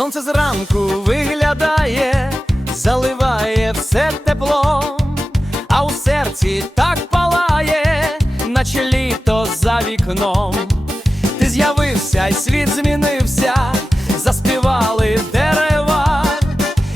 Сонце зранку виглядає, заливає все теплом, а у серці так палає, наче літо за вікном. Ти з'явився, й світ змінився, заспівали дерева.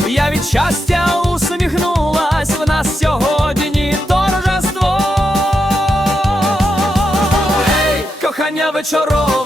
Я від щастя усміхнулась в нас сьогодні торжество. Гей, кохання вечорове,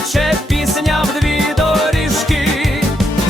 наче пісня в дві доріжки.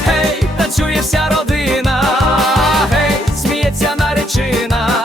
Гей, танцює вся родина, гей, сміється наречина,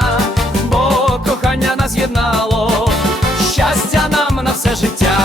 бо кохання нас єднало, щастя нам на все життя.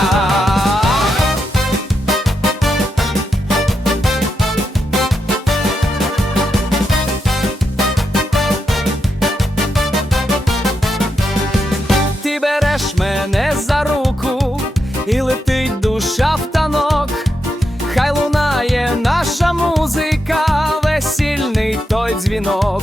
Той дзвінок.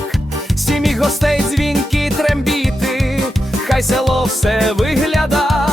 Сім'ї гостей дзвінки трембіти, хай село все вигляда,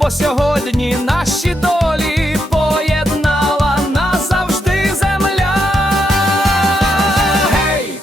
бо сьогодні наші долі поєднала назавжди земля.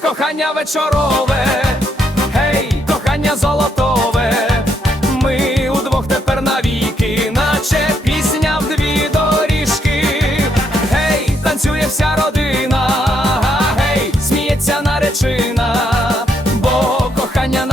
Кохання вечорове,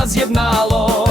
нас з'єднало,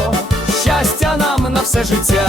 щастя нам на все життя.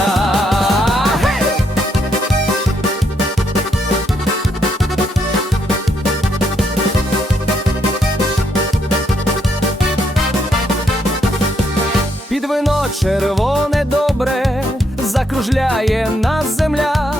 Під вино червоне добре закружляє нас земля.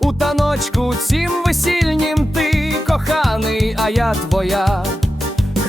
У таночку цім весільнім ти коханий, а я твоя.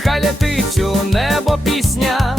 Хай летить у небо пісня,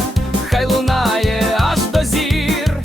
хай лунає аж до зір.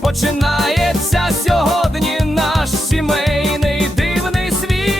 Починається сьогодні наш сімейний дивний світ.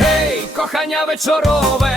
Гей, кохання вечорове,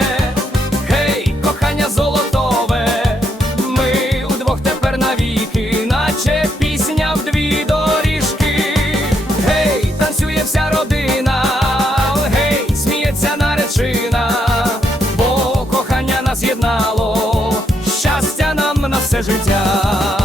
все життя.